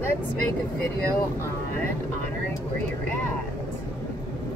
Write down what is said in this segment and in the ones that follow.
Let's make a video on honoring where you're at.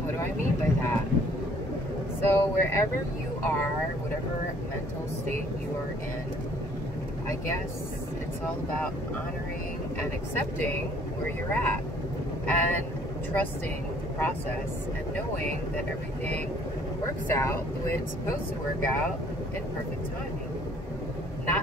What do I mean by that? So, wherever you are, whatever mental state you are in, I guess it's all about honoring and accepting where you're at and trusting the process and knowing that everything works out the way it's supposed to work out in perfect timing.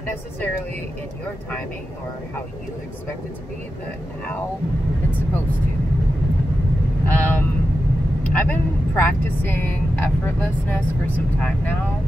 Necessarily in your timing or how you expect it to be, but how it's supposed to. Um, I've been practicing effortlessness for some time now,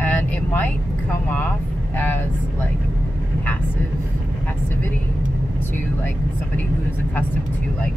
and it might come off as like passive passivity to like somebody who is accustomed to like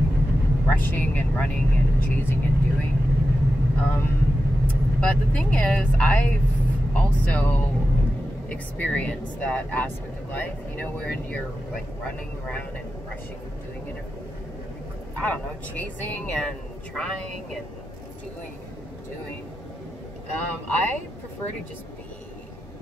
rushing and running and chasing and doing. Um, but the thing is, I've also experienced that aspect of life, you know, when you're like running around and rushing and doing it. I don't know, chasing and trying and doing, doing. Um, I prefer to just be.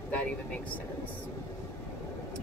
If that even makes sense.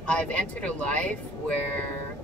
I've entered a life where,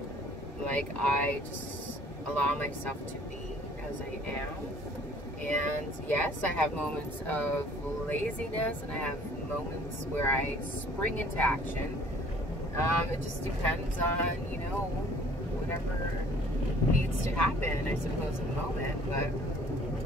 like, I just allow myself to be as I am. And yes, I have moments of laziness and I have moments where I spring into action. Um, it just depends on, you know, whatever needs to happen, I suppose, in the moment. But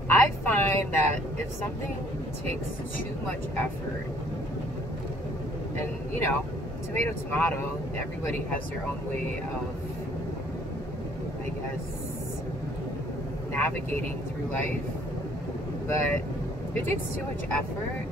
I find that if something takes too much effort, and, you know, tomato, tomato, everybody has their own way of, I guess, navigating through life. But it takes too much effort,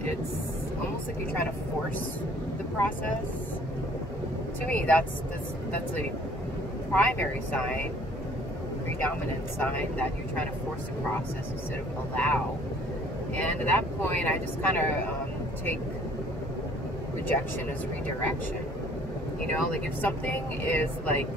it's almost like you try to force the process. To me, that's that's that's a primary sign, predominant sign that you're trying to force the process instead of allow. And at that point, I just kind of um, take rejection as redirection. You know, like if something is like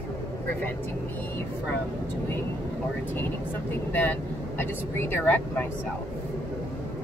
preventing me from doing or attaining something, then I just redirect myself.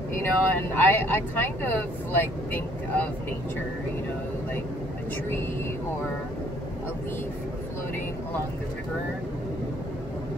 You know, and I, I kind of like think of nature, you know, like a tree or a leaf floating along the river,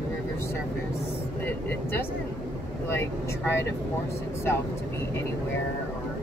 the river surface. It, it doesn't like try to force itself to be anywhere or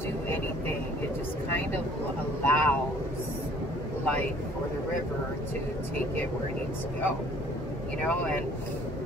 do anything. It just kind of allows life or the river to take it where it needs to go. You know, and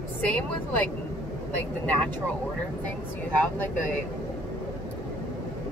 same with like like the natural order of things. You have like a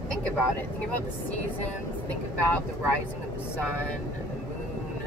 think about it. Think about the seasons. Think about the rising of the sun, and the moon.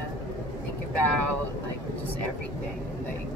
Think about like just everything. Like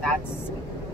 that's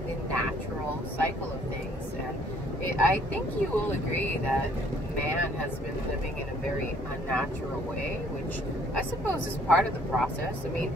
the natural cycle of things. And it, I think you will agree that man has been living in a very unnatural way, which I suppose is part of the process. I mean,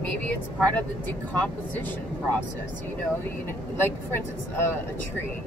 maybe it's part of the decomposition process. You know, you know like for instance, a, a tree.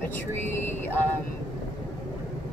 A tree um,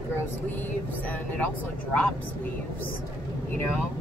grows leaves and it also drops leaves. You know,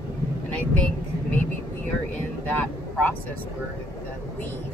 and I think maybe we are in that process where the leaf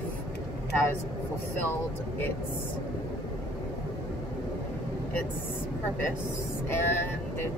has fulfilled its its purpose and it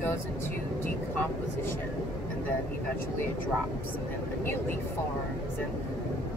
goes into decomposition and then eventually it drops and then a new leaf forms and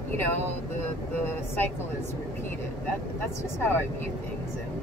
you know the the cycle is repeated. That that's just how i view things and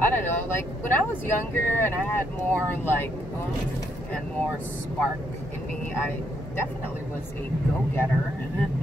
i don't know like when i was younger and i had more like oomph and more spark in me i definitely was a go-getter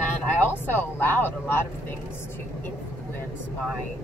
and i also allowed a lot of things to influence my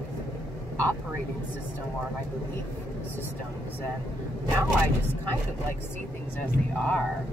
operating system or my belief systems. And now I just kind of like see things as they are.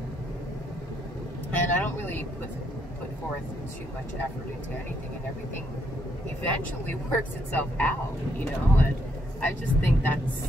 And I don't really put put forth too much effort into anything and everything eventually works itself out you know? And I just think that's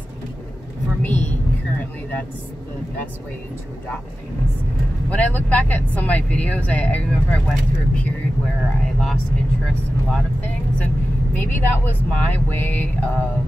for me currently that's the best way to adopt things when I look back at some of my videos I, I remember I went through a period where I lost interest in a lot of things and maybe that was my way of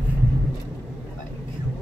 like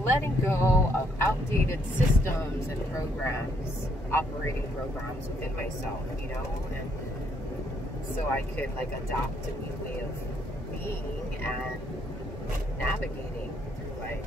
letting go of outdated systems and programs, operating programs within myself, you know, and so I could like adopt a new way of being and navigating through life.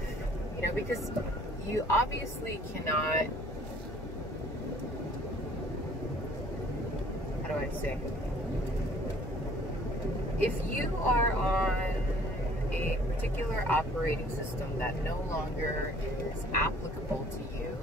You know, because you obviously cannot How do I say? If you are on a particular operating system that no longer is applicable to you,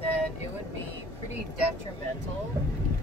then it would be pretty detrimental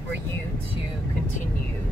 for you to continue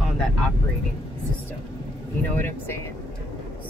on that operating system. You know what I'm saying?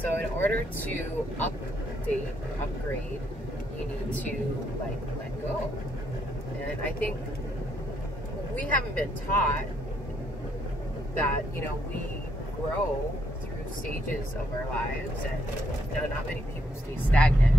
So in order to update, upgrade, you need to like let go. And I think we haven't been taught that, you know, we grow through stages of our lives and you know, not many people stay stagnant.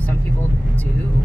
Some people do.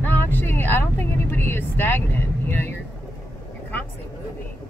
No, actually I don't think anybody is stagnant. You know, you're you're constantly moving.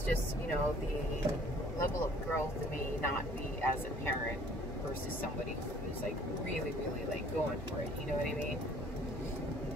It's just, you know, the level of growth may not be as apparent versus somebody who's like really, really like going for it. You know what I mean?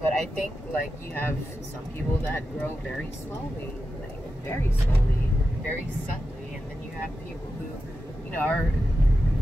But I think like you have some people that grow very slowly, like very slowly, very subtly, and then you have people who, you know, are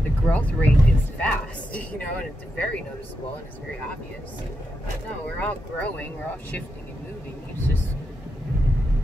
the growth rate is fast, you know, and it's very noticeable and it's very obvious. But no, we're all growing, we're all shifting and moving. It's just,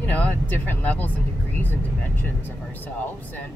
you know, at different levels and degrees and dimensions of ourselves. And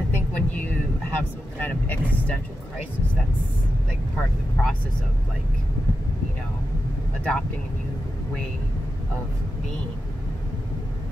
I think when you have some kind of existential crisis, that's like part of the process of like, you know, adopting a new way of being.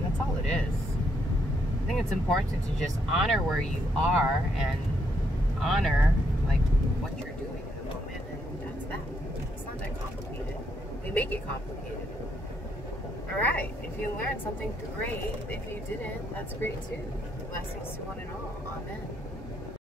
That's all it is. I think it's important to just honor where you are and honor like what you're doing in the moment, and that's that. It's not that complicated. We make it complicated. All right. If you learned something, great. If you didn't, that's great too. Blessings to one and all. Amen.